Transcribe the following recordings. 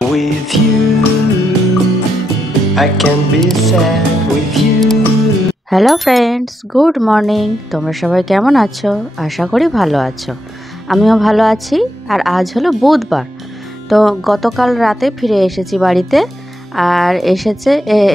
With you, I can be sad with you. Hello friends good morning তোমরা সবাই কেমন আছো? আশা করি ভালো আছো। আমিও ভালো আছি। আর আজ হলো বুধবার। তো গতকাল রাতে ফিরে এসেছি বাড়িতে। আর এসেছে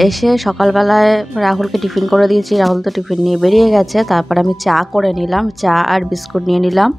এসে সকালবেলায় রাহুলকে টিফিন করে দিয়েছি। রাহুল তো টিফিন নিয়ে বেরিয়ে গেছে। তারপর আমি চা করে নিলাম, চা আর বিস্কুট নিয়ে নিলাম।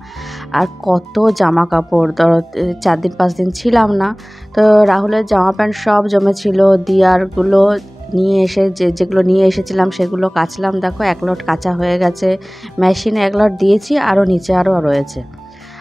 আর কত জামা কাপড় ধরো চার দিন, পাঁচ দিন ছিলাম না। তো রাহুলের জামা প্যান্ট সব জমেছিল, দিয়ারগুলো নিয়ে এসে, যে, যেগুলো নিয়ে এসেছিলাম সেগুলো কাচলাম। দেখো, এক লট কাঁচা হয়ে গেছে। মেশিনে এক লট দিয়েছি আরও নিচে আরও রয়েছে।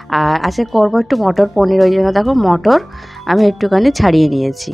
আর আজকে করব একটু মটর পনির, ওই জন্য দেখো মটর আমি একটুখানি ছাড়িয়ে নিয়েছি।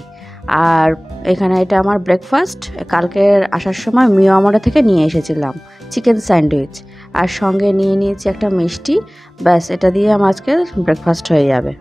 আর এখানে এটা আমার ব্রেকফাস্ট কালকের আসার সময় আমরা থেকে নিয়ে এসেছিলাম চিকেন স্যান্ডউইচ আর সঙ্গে নিয়ে নিয়েছি একটা মিষ্টি। ব্যাস, এটা দিয়ে আমার আজকে ব্রেকফাস্ট হয়ে যাবে।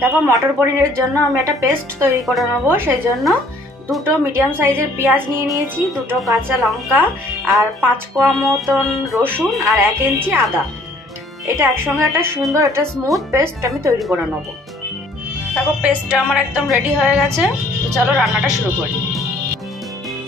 দেখো মটর পনিরের জন্য আমি একটা পেস্ট তৈরি করে নেব। সেই জন্য দুটো মিডিয়াম সাইজের পেঁয়াজ নিয়ে নিয়েছি, দুটো কাঁচা লঙ্কা আর পাঁচ কোয়া মতন রসুন আর এক ইঞ্চি আদা। এটা একসঙ্গে একটা সুন্দর, একটা স্মুথ পেস্ট আমি তৈরি করে নেব। দেখো, পেস্টটা আমার একদম রেডি হয়ে গেছে। তো চলো রান্নাটা শুরু করি।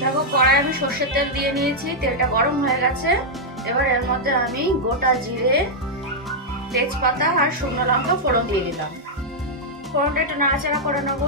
দেখো, কড়াই আমি সর্ষের তেল দিয়ে নিয়েছি, তেলটা গরম হয়ে গেছে। এবার এর মধ্যে আমি গোটা জিরে, তেজপাতা আর শুকনো লঙ্কা ফোড়ন দিয়ে দিলাম। ফোড়নটা একটু নাড়াচাড়া করে নেব।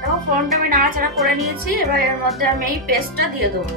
দেখো, ফোড়নটা আমি নাড়াচাড়া করে নিয়েছি। এবার এর মধ্যে আমি এই পেস্টটা দিয়ে দেবো।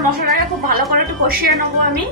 এবার মশলাটাকে খুব ভালো করে একটু কষিয়ে নেব আমি।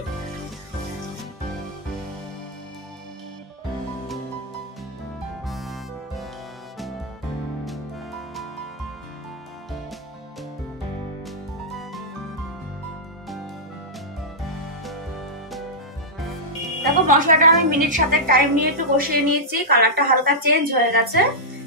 দেখো, মশলাটা আমি মিনিট সাথে টাইম নিয়ে একটু কষিয়ে নিয়েছি। কালারটা হালকা চেঞ্জ হয়ে গেছে।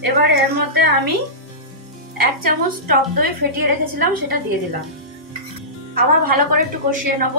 এবার এর মধ্যে আমি এক চামচ টক দই ফেটিয়ে রেখেছিলাম, সেটা দিয়ে দিলাম। আবার ভালো করে একটু কষিয়ে নেব।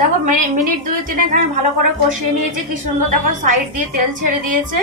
দেখো মিনিট দুই তিনেক আমি ভালো করে কষিয়ে নিয়েছি, কি সুন্দর দেখো সাইড দিয়ে তেল ছেড়ে দিয়েছে।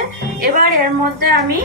এবার এর মধ্যে আমি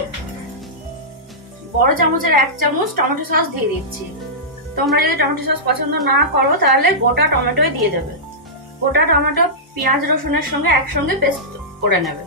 বড় চামচের এক চামচ টমেটো সস দিয়ে দিচ্ছি। তোমরা যদি টমেটো সস পছন্দ না করো, তাহলে গোটা টমেটোই দিয়ে দেবে। গোটা টমেটো পেঁয়াজ রসুনের সঙ্গে একসঙ্গে পেস্ট করে নেবে।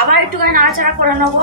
আবার একটুখানি নাড়াচাড়া করে নেব।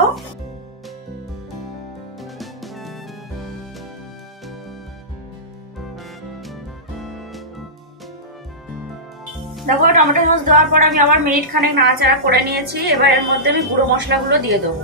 দেখো, টমেটো সস দেওয়ার পর আমি আবার মিনিট খানেক নাড়াচাড়া করে নিয়েছি। এবার এর মধ্যে আমি গুঁড়ো মশলাগুলো দিয়ে দেবো।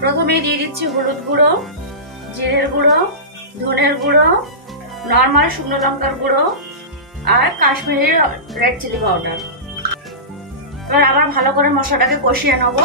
প্রথমেই দিয়ে দিচ্ছি হলুদ গুঁড়ো, জিরের গুঁড়ো, ধনের গুঁড়ো, নর্মাল শুকনো লঙ্কার গুঁড়ো আর কাশ্মীরি রেড চিলি পাউডার এবার আবার ভালো করে মশলাটাকে কষিয়ে নেব।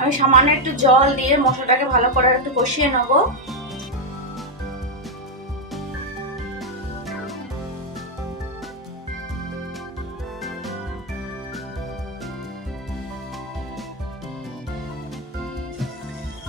আমি সামান্য একটু জল দিয়ে মশলাটাকে ভালো করে একটু কষিয়ে নেব।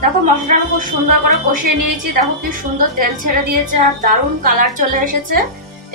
দেখো, মশলাটা আমি খুব সুন্দর করে কষিয়ে নিয়েছি। দেখো কি সুন্দর তেল ছেড়ে দিয়েছে আর দারুণ কালার চলে এসেছে।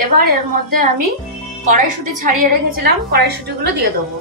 এবার এর মধ্যে আমি কড়াইশুটি ছাড়িয়ে রেখেছিলাম। কড়াইশুটিগুলো দিয়ে দেবো।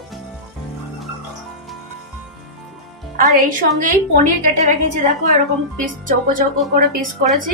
আর এই সঙ্গেই পনির কেটে রেখেছি। দেখো, এরকম পিস চৌকো চৌকো করে পিস করেছি।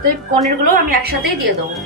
তো এই পনিরগুলো আমি একসাথেই দিয়ে দেবো।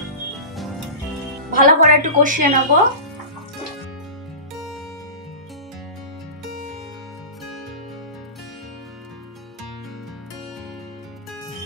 ভালো করে একটু কষিয়ে নেব।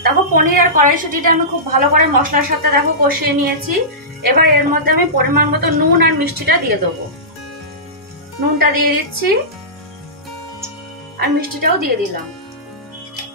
দেখো, পনির আর কড়াইশুটিটা আমি খুব ভালো করে মশলার সাথে দেখো কষিয়ে নিয়েছি। এবার এর মধ্যে আমি পরিমাণ মতো নুন আর মিষ্টিটা দিয়ে দেবো। নুনটা দিয়ে দিচ্ছি আর মিষ্টিটাও দিয়ে দিলাম।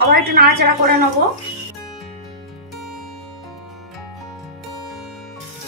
আবার একটু নাড়াচাড়া করে নেব।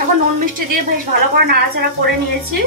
এখন নুন, মিষ্টি দিয়ে বেশ ভালো করে নাড়াচাড়া করে নিয়েছি।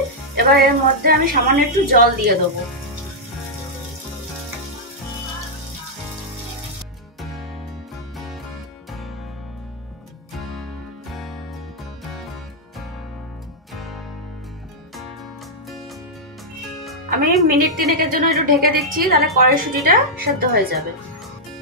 এবার এর মধ্যে আমি সামান্য একটু জল দিয়ে দেবো। আমি মিনিট তিনেকের জন্য একটু ঢেকে দিচ্ছি, তাহলে কড়াইশুটিটা সেদ্ধ হয়ে যাবে।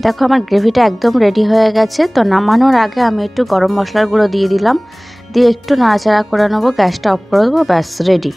দেখো, আমার গ্রেভিটা একদম রেডি হয়ে গেছে। তো নামানোর আগে আমি একটু গরম মশলার গুঁড়ো দিয়ে দিলাম। দিয়ে একটু নাড়াচাড়া করে নেব, গ্যাসটা অফ করে দেবো, ব্যাস রেডি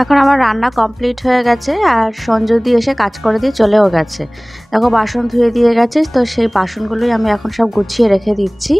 এখন আমার রান্না কমপ্লিট হয়ে গেছে আর সঞ্জুদি এসে কাজ করে দিয়ে চলেও গেছে। দেখো, বাসন ধুয়ে দিয়ে গেছে, তো সেই বাসনগুলোই আমি এখন সব গুছিয়ে রেখে দিচ্ছি।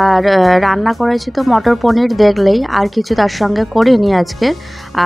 আর রান্না করেছি তো মটর পনির দেখলেই, আর কিছু তার সঙ্গে করিনি আজকে।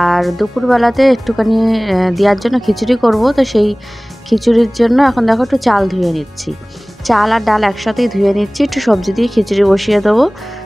আর দুপুরবেলাতে একটুখানি দেওয়ার জন্য খিচুড়ি করব, তো সেই খিচুড়ির জন্য এখন দেখো একটু চাল ধুয়ে নিচ্ছি। চাল আর ডাল একসাথেই ধুয়ে নিচ্ছি, একটু সবজি দিয়ে খিচুড়ি বসিয়ে দেবো।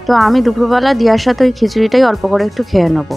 তো আমি দুপুরবেলা দেওয়ার সাথে ওই খিচুড়িটাই অল্প করে একটু খেয়ে নেব।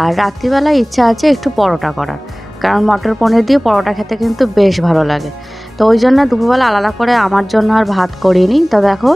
আর রাত্রিবেলা ইচ্ছা আছে একটু পরোটা করার, কারণ মটর পনির দিয়ে পরোটা খেতে কিন্তু বেশ ভালো লাগে। তো ওই জন্য দুপুরবেলা আলাদা করে আমার জন্য আর ভাত করিনি। তো দেখো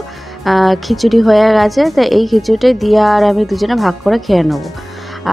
খিচুড়ি হয়ে গেছে, তো এই খিচুড়িটাই দিয়ে আর আমি দুজনে ভাগ করে খেয়ে নেব।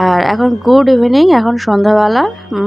আর এখন গুড ইভিনিং, এখন সন্ধ্যাবেলা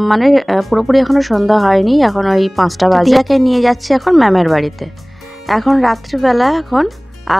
মানে পুরোপুরি এখনও সন্ধ্যা হয়নি, এখন ওই পাঁচটা বাজে। নিয়ে যাচ্ছি এখন ম্যামের বাড়িতে। এখন রাত্রিবেলা এখন,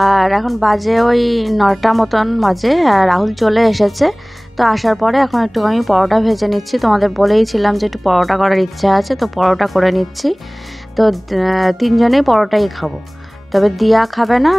আর এখন বাজে ওই নটা মতন বাজে রাহুল চলে এসেছে। তো আসার পরে এখন একটু আমি পরোটা ভেজে নিচ্ছি। তোমাদের বলেইছিলাম যে একটু পরোটা করার ইচ্ছা আছে, তো পরোটা করে নিচ্ছি। তো তিনজনেই পরোটাই খাব। তবে দিয়া খাবে না,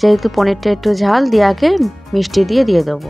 যেহেতু পনিরটা একটু ঝাল, দিয়াকে মিষ্টি দিয়ে দিয়ে দেবো।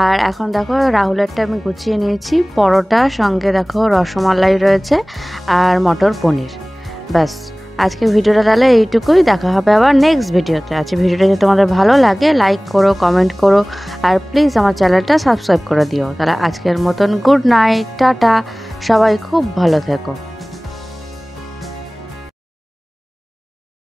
আর এখন দেখো, রাহুলেরটা আমি গুছিয়ে নিয়েছি। পরোটা সঙ্গে দেখো রসমালাই রয়েছে আর মটর পনির। ব্যাস। আজকে ভিডিওটা তাহলে এইটুকুই। দেখা হবে আবার নেক্সট ভিডিওতে। আছে ভিডিওটা যদি তোমাদের ভালো লাগে লাইক করো কমেন্ট করো, আর প্লিজ আমার চ্যানেলটা সাবস্ক্রাইব করে দিও। তাহলে আজকের মতন গুড নাইট টাটা। সবাই খুব ভালো থেকো।